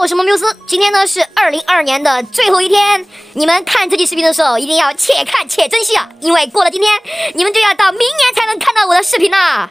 我是蒙缪斯。今天呢是二零二二年的最后一天，你们看这期视频的时候一定要且看且珍惜啊，因为过了今天，你们就要到明年才能看到我的视频啦。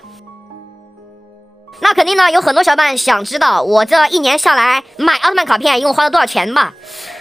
那肯定呢，有很多小伙伴想知道我这一年下来买奥特曼卡片一共花了多少钱吧？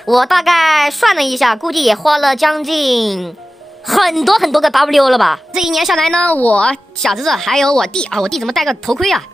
我大概算了一下，估计也花了将近很多很多个 W 了吧。这一年下来呢，我小侄子还有我弟啊，我弟怎么戴个头盔啊？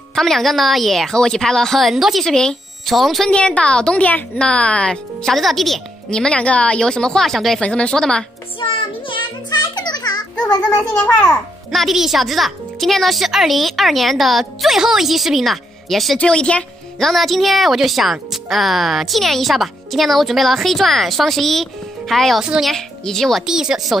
他们两个呢也和我一起拍了很多期视频，从春天到冬天。那小侄子弟弟，你们两个有什么话想对粉丝们说的吗？希望明年能拆更多的卡，祝粉丝们新年快乐。那弟弟小侄子，今天呢是二零二年的最后一期视频了，也是最后一天。然后呢，今天我就想，呃，纪念一下吧。今天呢，我准备了黑钻双十一，还有四周年，以及我弟手手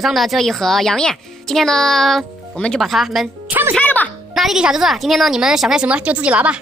上的这一盒杨艳。今天呢，我们就把它们全部拆了吧。那弟弟小侄子，今天呢，你们想拆什么就自己拿吧。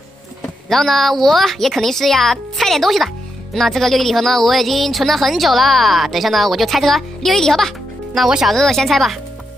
然后呢，我也肯定是要拆点东西的。那这个六一礼盒呢，我已经存了很久了。等下呢，我就拆这个六一礼盒吧。那我小侄子先拆吧。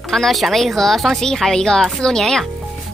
他呢选了一盒双十一，还有一个四周年呀。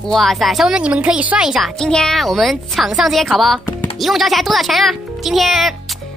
哇塞，小伙伴们，你们可以算一下，今天我们场上这些卡包一共加起来多少钱啊？今天，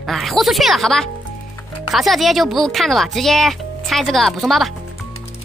哎，豁出去了，好吧。卡册这些就不看了吧，直接拆这个补充包吧。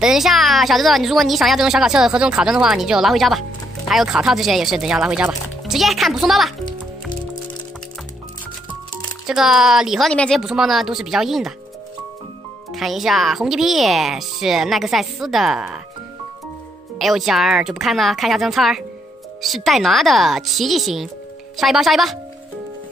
等一下，小侄子，如果你想要这种小卡册和这种卡砖的话，你就拿回家吧。还有卡套这些也是，等下拿回家吧。直接看补充包吧。这个礼盒里面这些补充包呢，都是比较硬的。看一下红 GP 是奈克赛斯的，LGR 就不看了。看一下这张叉儿是戴拿的奇迹型。下一包，下一包。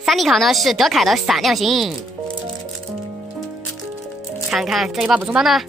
三 D 卡呢是德凯的闪亮型。看看这一包补充包呢，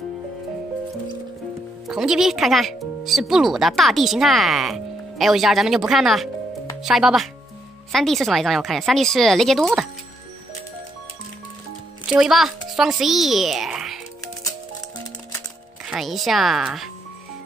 红 GP 看看是布鲁的大地形态。，LGR 咱们就不看了。下一包吧。三 D 是什么一张呀？我看一下，三 D 是雷杰多的。最后一包双十一。看一下，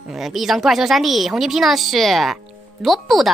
嗯，一张怪兽三 D 红金 P 呢是罗布的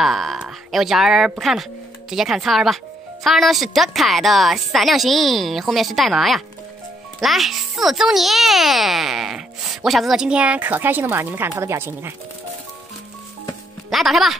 LGR，不看了，直接看叉二吧。叉二呢是德凯的闪亮型，后面是代码呀。来四周年，我小侄子今天可开心了嘛？你们看他的表情，你看。来打开吧，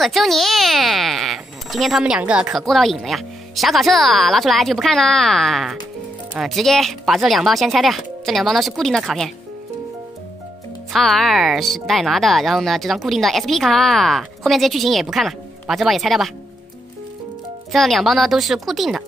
四周年，今天他们两个可过到瘾了呀。小卡册拿出来就不看了，嗯，直接把这两包先拆掉。这两包呢是固定的卡片，叉二是代拿的，然后呢这张固定的 SP 卡，后面这些剧情也不看了，把这包也拆掉吧。这两包呢都是固定的，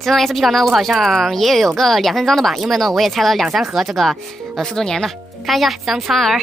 这张 SP 卡呢我好像也有个两三张的吧，因为呢我也拆了两三盒这个呃四周年了。看一下这张叉二，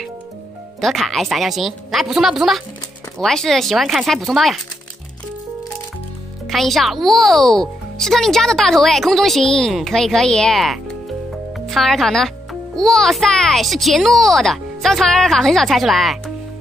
德凯闪亮型，来补充包补充包，我还是喜欢看拆补充包呀。看一下，哇，是特林加的大头哎，空中型，可以可以。苍耳卡呢？哇塞，是杰诺的。这张苍耳卡很少拆出来。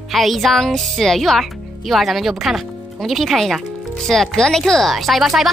还有一张是玉儿，玉儿咱们就不看了。红 GP 看一下，是格雷特。下一包，下一包。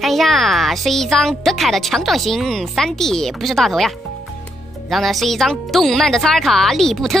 看一下，是一张德凯的强壮型三 D，不是大头呀。然后呢，是一张动漫的叉尔卡利布特。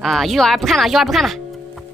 啊，玉儿不看了，玉儿不看了。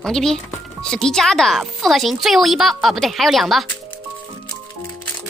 红 GP 是迪迦的复合型，最后一包。哦，不对，还有两包。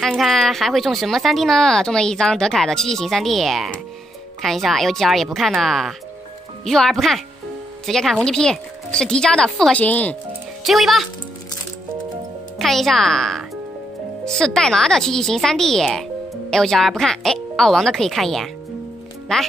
看看还会中什么三 D 呢？中了一张德凯的奇迹型三 D，看一下 L G R 也不看了，玉儿不看，直接看红 G P，是迪迦的复合型，最后一包，看一下是戴拿的奇迹型三 D，L G R 不看，哎，奥王的可以看一眼，来，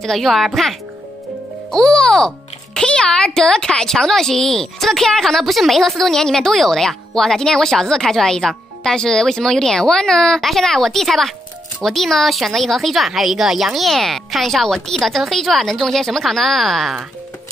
这个玉儿不看，哦，K R 德凯强壮型，这个 K R 卡呢不是每盒四周年里面都有的呀，哇塞，今天我小侄子开出来一张。但是为什么有点弯呢？来，现在我弟猜吧。我弟呢选了一盒黑钻，还有一个杨艳。看一下我弟的这盒黑钻能中些什么卡呢？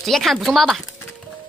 直接看补充包吧。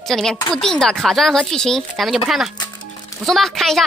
这里面固定的卡砖和剧情咱们就不看了。补充包看一下。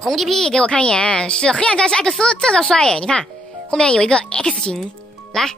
红 GP 给我看一眼，是黑暗战士 X，这张帅耶！你看后面有一个 X 型。来，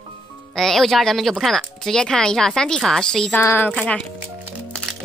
嗯，L 加二咱们就不看了，直接看一下三 D 卡是一张，看看。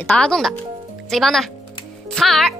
达贡的这一包呢，叉二。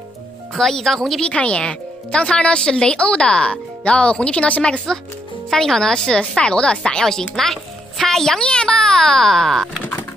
和一张红 GP 看一眼，张叉呢是雷欧的，然后红 GP 呢是麦克斯，三 D 卡呢是赛罗的闪耀型。来猜杨艳吧，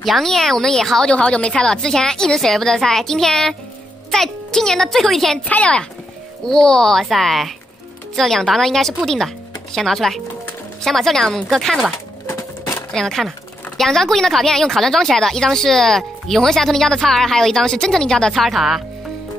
杨艳我们也好久好久没猜了，之前一直舍不得猜，今天在今年的最后一天猜掉呀！哇塞，这两沓呢应该是固定的，先拿出来，先把这两个看了吧，这两个看了，两张固定的卡片，用卡砖装起来的，一张是永恒侠特林加的叉 R，还有一张是真特林加的叉 R 卡。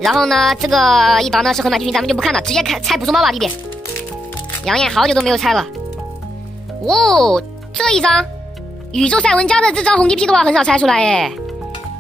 然后呢，这个一沓呢是横版剧情，咱们就不看了，直接开拆补充包吧，弟弟。杨艳好久都没有拆了。哦，这一张宇宙赛文加的这张红 TP 的话很少拆出来哎。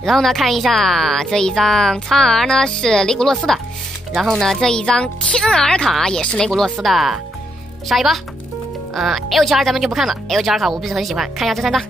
然后呢，看一下这一张叉 R 呢是雷古洛斯的，然后呢这一张 TR 卡也是雷古洛斯的。下一包，嗯，LGR 咱们就不看了，LGR 卡我不是很喜欢。看一下这三张，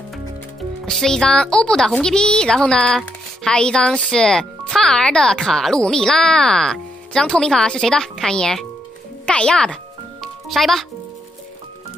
是一张欧布的红 G P，然后呢还有一张是叉 R 的卡路蜜拉。这张透明卡是谁的？看一眼，盖亚的。下一包。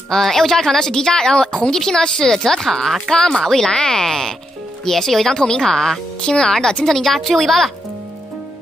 嗯，LGR 卡呢是迪迦，然后红 G P 呢是泽塔伽马未来。也是有一张透明卡，TNR 的真特林加最后一包了，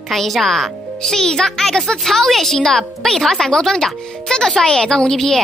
看一下，是一张艾克斯超越型的贝塔闪光装甲，这个帅耶，张红 G P。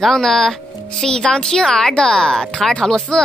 然后呢，是一张 TNR 的塔尔塔洛斯，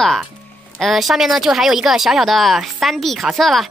呃，下面呢就还有一个小小的 3D 卡册了。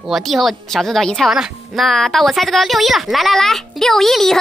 我弟和我小侄子已经拆完了，那到我拆这个六一了，来来来，六一礼盒。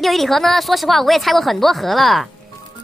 六一礼盒呢，说实话我也拆过很多盒了，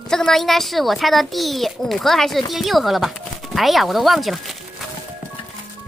这个呢应该是我拆的第五盒还是第六盒了吧？哎呀，我都忘记了。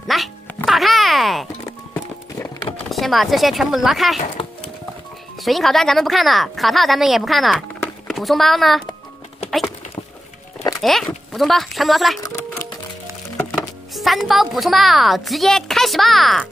来，打开，先把这些全部拿开。水晶卡砖咱们不看了，卡套咱们也不看了。补充包呢？哎，哎，补充包全部拿出来。三包补充包，直接开始吧。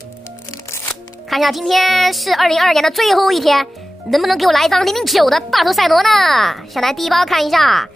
看一下，今天是二零二二年的最后一天，能不能给我来一张零零九的大头赛罗呢？先来第一包看一下，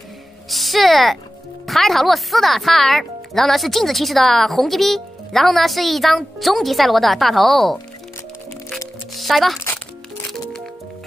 是。塔尔塔洛斯的叉 R，然后呢是镜子骑士的红 GP，然后呢是一张终极赛罗的大头。下一包，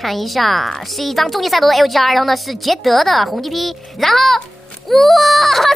看一下是一张终极赛罗的 LGR，然后呢是捷德的红 GP，然后哇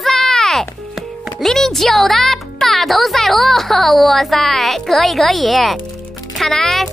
塞，零零九的大头赛罗，哇塞，可以可以，看来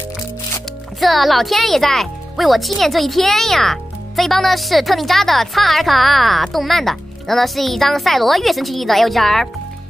这老天也在为我纪念这一天呀。这一包呢是特利迦的叉 R 卡，动漫的。然后呢是一张赛罗月神奇的 LGR，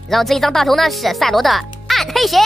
然后这一张大头呢是赛罗的暗黑型。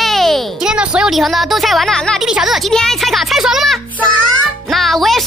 今天的所有礼盒呢都拆完了，那弟弟小子今天拆卡拆爽了吗？爽。那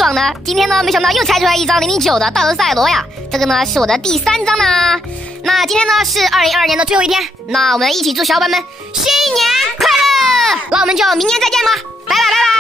爽呢。今天呢没想到又拆出来一张零零九的大头赛罗呀，这个呢是我的第三张呢。那今天呢是二零二二年的最后一天，那我们一起祝小伙伴们新年快乐。那我们就明年再见吧，拜拜拜拜。